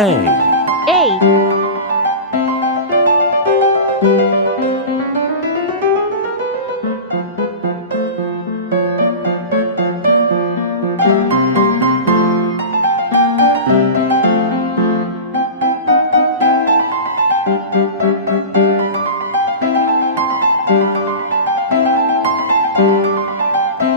A. A.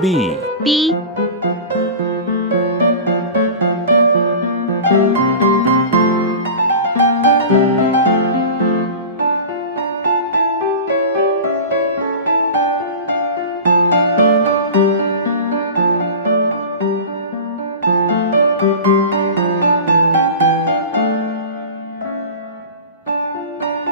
B. B.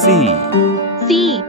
C. C.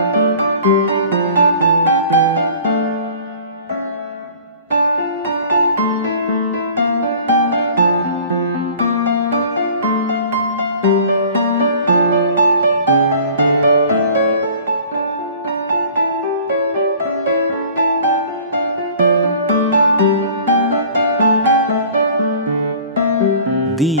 D.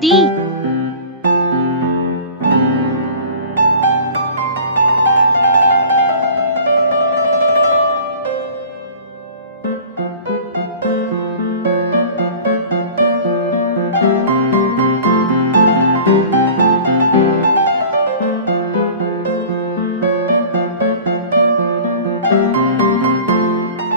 D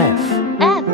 F. F.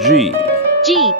G. G